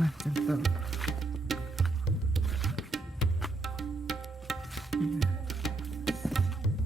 มากันต่อ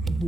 โอ้โห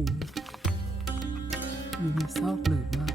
อยู่ในซอกหลืบมาก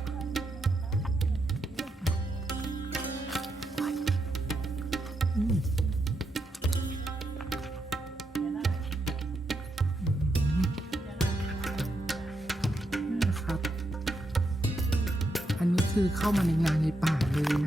อันนี้คือเข้ามาในงานในป่าเลยนะ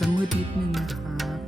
จะมืดนิดนึงนะครับ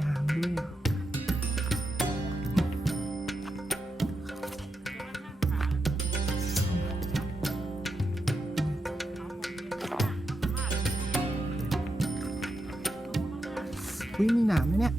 น้ำด้วยอุ้ยมีหนามไหมเนี่ย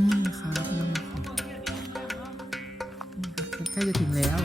นี่ค ล้จะถึงแล้ว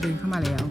เดินเข้ามาแล้ว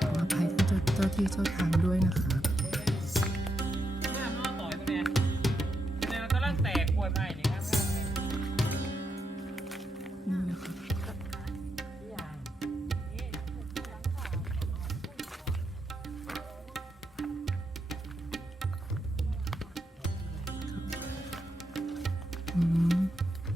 ขออภัยท่านเจ้าที่เจ้าทางด้วยนะคะ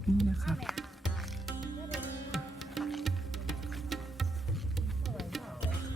นี่นะครับ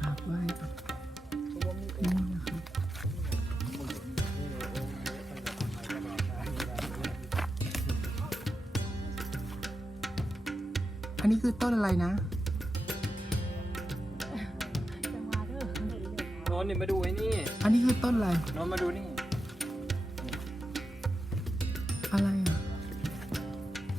กราบไหว้กับนี่นะครับอันนี้คือต้นอะไรนะโน้นนี่มาดูไอ้นี่ อันนี้คือต้นอะไรโน้นมาดูนี่ อะไรอะ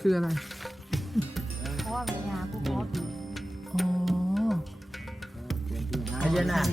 คืออะไร เพราะว่าเวลาผู้พ่อถืออ๋อพญานาค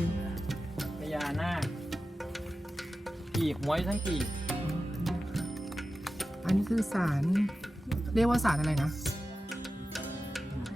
พญานาคกี่หัวอยู่ทั้งกี่อันนี้คือสาร เรียกว่าสารอะไรนะ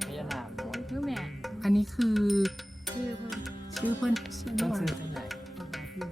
พญานาคหัวคือแม่อันนี้คือ คือเพิ่นชื่อเพื่อนชื่อต้องว่า ซื้อที่ไหนคือ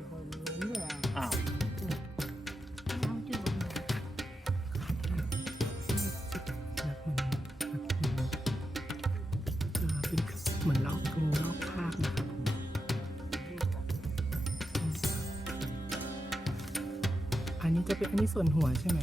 เป็นอันนี้ส่วนหัวใช่ไหม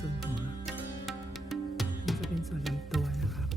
ส่วนหัวมันจะเป็นส่วนลำตัวนะครับ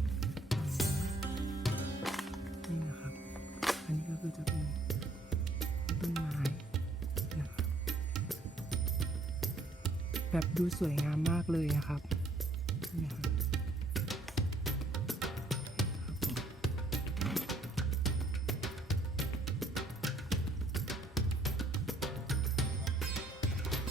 นี่นะครับ อันนี้ก็คือจะเป็นต้นไม้นะครับแบบดูสวยงามมากเลยนะครับนี่ครับ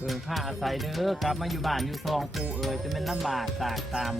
เพิ่งผ้าอาศัยเด้อกลับมาอยู่บ้านอยู่ซองปูเอ๋ยจะเป็นลำบากตากตาม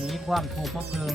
นีความถูกข์มาเพึง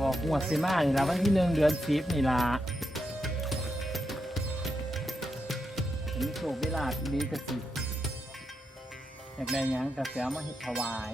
บอกงวดสิมานี่ละวันที่หนึ่งเดือนสิบนี่ละผมโชควิลาภดีกระสิอยากได้ยังกระเสียมาห้ถวาย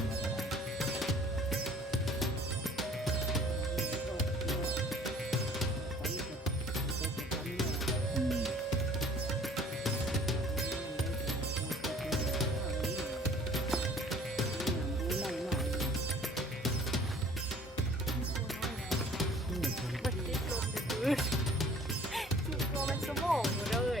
ตัวมันสมองอยู่เลย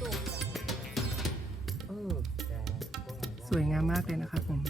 สูงเออแต่สวยงามมากเลยนะครับผม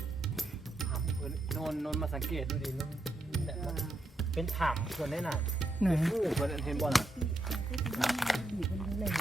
ถามเพิ่นโนนโนนมาสังเกตดูดิมันเนี่ยมันเป็นถ่ำเพิ่นได้น่ะไหนเป็นผู้เพิ่นเห็นบ่น่ะที่เป็นเล่น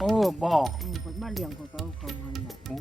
โอ้บอกคนมาเลี้ยงของเขาเขามันน่ะโอ้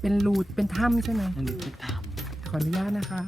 เป็นรูเป็นถ้ำใช่ไหมมันเป็นถ่ขออนุญาตนะคะ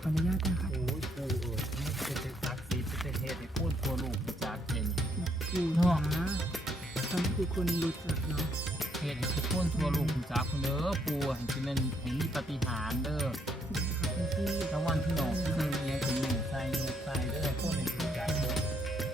ขออนุญาตนะครั บำโอ้ยปูเอ้ยมันเป็นซักซีเป็นเทศให้พูดตัวลูกมาจากเองปูเนาะ นะทำให้ทุกคนรู้จักเนาะเฮ็ดให้ทุกคนทั่วโลกรู้จักเด้อปูให้สิแม่นให้มีปาฏิหาริย์เด้อครับคุณพี่ทั้งวันที่น้องคือเอียงถึงหนึ่งใส่ลูกใส่เด้อคนให้รู้จักเด้อ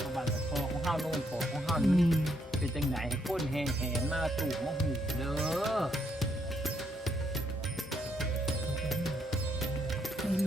ทั้งวันพอของเฮาโน่นขอของเฮาอืนี่มเป็นจังไหนให้คนแห่แหนมาสู่มาหู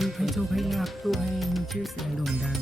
ลูกให้โชคให้ลาบลูกให้มีชื่อเสียงโด่งดัง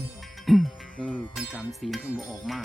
เออคนจำซีมเพิ่นบ่ออกมา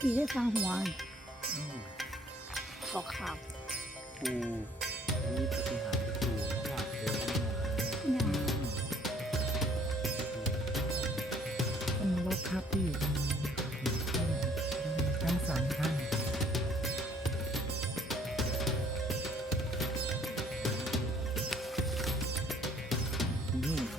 อีได้ฟังหัวอืมก็ข่าวปูมีปฏิหารย์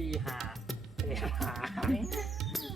สามสี่ห้าแปดห้า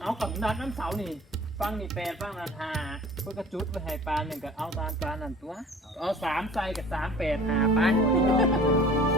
เอาขับนัดน้ำเสานี่ ฟังนี่แปดฟังนันห้าเพื่อกระจุดไปให้ปลาหนึ่งก็เอาตามปลานั่นตัว เอาสามใส่กับสามแปดหาไป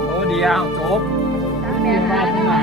โอ้เดียวจบตามเรีแบยนบมาที่ไหน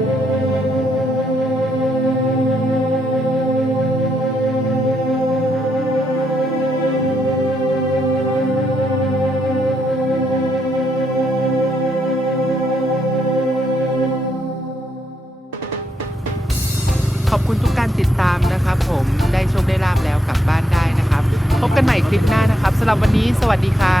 กันใหม่คลิปหน้านะครับสำหรับวันนี้สวัสดีครั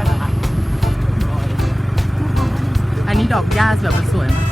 บอันนี้ดอกหญ้าแบบมันสวยมาก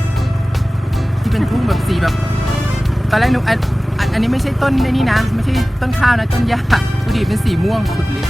ที่เป็นทุ่งแบบสีแบบ ตอนแรกนึกอันอันอันนี้ไม่ใช่ต้นในนี่นะ ไม่ใช่ต้นข้าวนะ ต้นหญ้าดูดิเป็นสีม่วงสุดเลย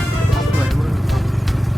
สวยเวอร์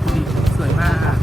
ดูดิสวยมาก